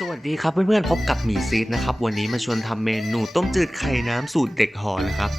สวัสดีครับเพื่อนๆพบกับหมีซีดนะครับ วันนี้มาชวนทำเมนูต้มจืดไข่น้ำสูตรเด็กหอนะครับ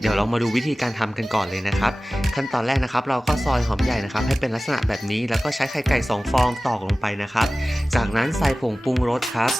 เดี๋ยวเรามาดูวิธีการทำกันก่อนเลยนะครับ ขั้นตอนแรกนะครับ เราก็ซอยหอมใหญ่นะครับ ให้เป็นลักษณะแบบนี้แล้วก็ใช้ไข่ไก่2ฟองตอกลงไปนะครับ จากนั้นใส่ผงปรุงรสครับ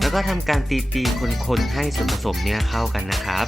แล้วก็ทำการตีตีๆคนๆให้ส่วนผสมเนี่ยเข้ากันนะครับ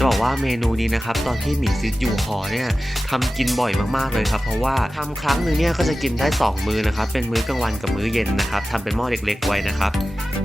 จะบอกว่าเมนูนี้นะครับตอนที่หมีซิดอยู่หอเนี่ยทำกินบ่อยมากๆเลยครับ เพราะว่าทำครั้งหนึ่งเนี่ยก็จะกินได้ 2 มื้อนะครับ เป็นมื้อกลางวันกับมื้อเย็นนะครับทำเป็นหม้อเล็กๆไว้นะครับ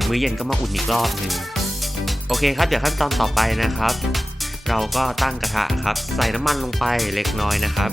มื้อเย็นก็มาอุ่นอีกรอบหนึ่งโอเคครับเดี๋ยวขั้นตอนต่อไปนะครับ เราก็ตั้งกระทะครับ ใส่น้ำมันลงไปเล็กน้อยนะครับ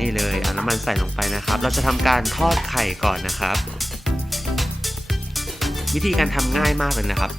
นี่เลยเอาน้ำมันใส่ลงไปนะครับ เราจะทำการทอดไข่ก่อนนะครับ วิธีการทำง่ายมากเลยนะครับ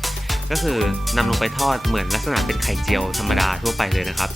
ก็คือนำลงไปทอดเหมือนลักษณะเป็นไข่เจียวธรรมดาทั่วไปเลยนะครับ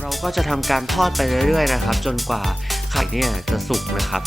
เราก็จะทำการทอดไปเรื่อยๆนะครับ จนกว่าไข่เนี่ยจะสุกนะครับ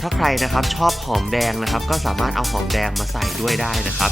ถ้าใครนะครับชอบหอมแดงนะครับ ก็สามารถเอาหอมแดงมาใส่ด้วยได้นะครับ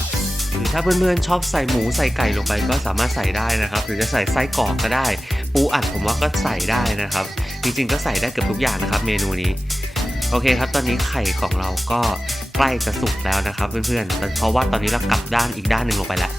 หรือถ้าเพื่อนๆชอบใส่หมูใส่ไก่ลงไปก็สามารถใส่ได้นะครับ หรือจะใส่ไส้กรอกก็ได้ ปูอัดผมว่าก็ใส่ได้นะครับ จริงๆก็ใส่ได้เกือบทุกอย่างนะครับ เมนูนี้ โอเคครับ ตอนนี้ไข่ของเราก็ใกล้จะสุกแล้วนะครับเพื่อนๆเพราะว่าตอนนี้เรากลับด้านอีกด้านหนึ่งลงไปแล้ว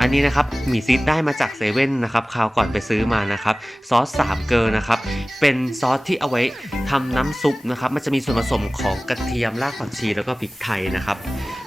อันนี้นะครับหมี่ซีดได้มาจากเซเว่นนะครับคราวก่อนไปซื้อมานะครับซอสสามเกลอนะครับเป็นซอสที่เอาไว้ทำน้ำซุปนะครับมันจะมีส่วนผสมของกระเทียมรากผักชีแล้วก็พริกไทยนะครับ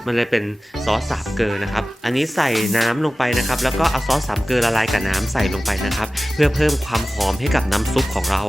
มันเลยเป็นซอสสามเกลอนะครับอันนี้ใส่น้ำลงไปนะครับแล้วก็เอาซอสสามเกลอละลายกับน้ำใส่ลงไปนะครับเพื่อเพิ่มความหอมให้กับน้ำซุปของเรา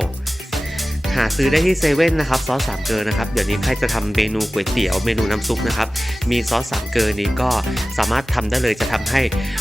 หาซื้อได้ที่เซเว่นนะครับซอสสามเกลอนะครับเดี๋ยวนี้ใครจะทำเมนูก๋วยเตี๋ยวเมนูน้ำซุปนะครับมีซอสสามเกลอนี้ก็สามารถทำได้เลยจะทำให้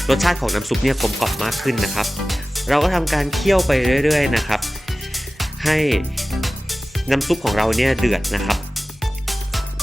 รสชาติของน้ำซุปเนี่ยกลมกล่อมมากขึ้นนะครับ เราก็ทำการเคี่ยวไปเรื่อย ๆ นะครับ ให้น้ำซุปของเราเนี่ยเดือดนะครับ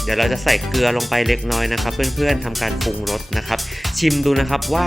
เดี๋ยวเราจะใส่เกลือลงไปเล็กน้อยนะครับ เพื่อนๆทำการปรุงรสนะครับ ชิมดูนะครับว่า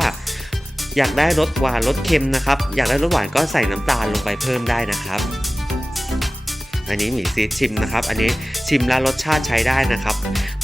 อยากได้รสหวานรสเค็มนะครับ อยากได้รสหวานก็ใส่น้ำตาลลงไปเพิ่มได้นะครับ อันนี้หมี่ซีดชิมนะครับ อันนี้ชิมแล้วรสชาติใช้ได้นะครับ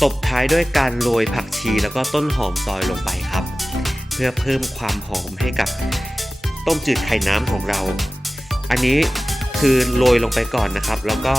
ตบท้ายด้วยการโรยผักชีแล้วก็ต้นหอมซอยลงไปครับ เพื่อเพิ่มความหอมให้กับต้มจืดไข่น้ำของเรา อันนี้คือโรยลงไปก่อนนะครับ แล้วก็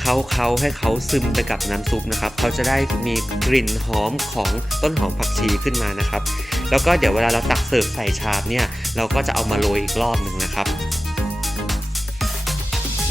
เขาเขาให้เขาซึมไปกับน้ำซุปนะครับ เขาจะได้มีกลิ่นหอมของต้นหอมผักชีขึ้นมานะครับ แล้วก็เดี๋ยวเวลาเราตักเสิร์ฟใส่ชามเนี่ย เราก็จะเอามาโรยอีกรอบหนึ่งนะครับ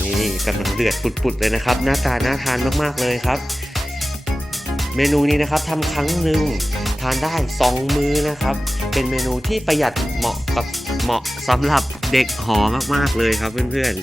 นี่กำลังเดือดปุดๆเลยนะครับ หน้าตาน่าทานมากๆเลยครับ เมนูนี้นะครับทำครั้งหนึ่งทานได้ 2 มื้อนะครับ เป็นเมนูที่ประหยัดเหมาะกับเหมาะสำหรับเด็กหอมากๆเลยครับเพื่อน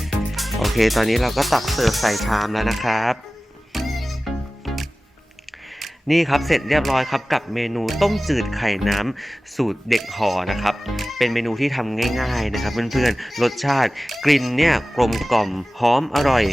ๆ โอเค ตอนนี้เราก็ตักเสิร์ฟใส่ชามแล้วนะครับ นี่ครับเสร็จเรียบร้อยครับกับเมนูต้มจืดไข่น้ำสูตรเด็กหอนะครับ เป็นเมนูที่ทำง่ายๆนะครับเพื่อนๆรสชาติกลิ่นเนี่ยกลมกล่อมหอมอร่อย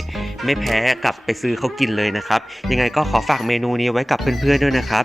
ไม่แพ้กลับไปซื้อเขากินเลยนะครับ ยังไงก็ขอฝากเมนูนี้ไว้กับเพื่อนๆด้วยนะครับ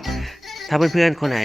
ถ้าเพื่อนๆ คนไหน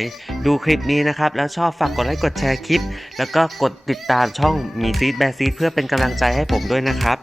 ดูคลิปนี้นะครับ แล้วชอบฝากกดไลค์กดแชร์คลิป แล้วก็กดติดตามช่องมีซีดแบซีดเพื่อเป็นกำลังใจให้ผมด้วยนะครับ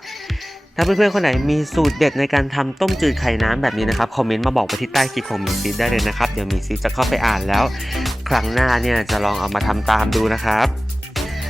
ถ้าเพื่อนๆคนไหนมีสูตรเด็ดในการทำต้มจืดไข่น้ำแบบนี้นะครับคอมเมนต์มาบอกไปที่ใต้คลิปของมีซีดได้เลยนะครับเดี๋ยวมีซีดจะเข้าไปอ่านแล้ว ครั้งหน้าเนี่ยจะลองเอามาทำตามดูนะครับ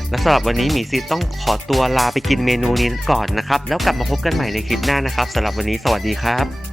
และสำหรับวันนี้หมีซีดต้องขอตัวลาไปกินเมนูนี้ก่อนนะครับ แล้วกลับมาพบกันใหม่ในคลิปหน้านะครับสำหรับวันนี้สวัสดีครับ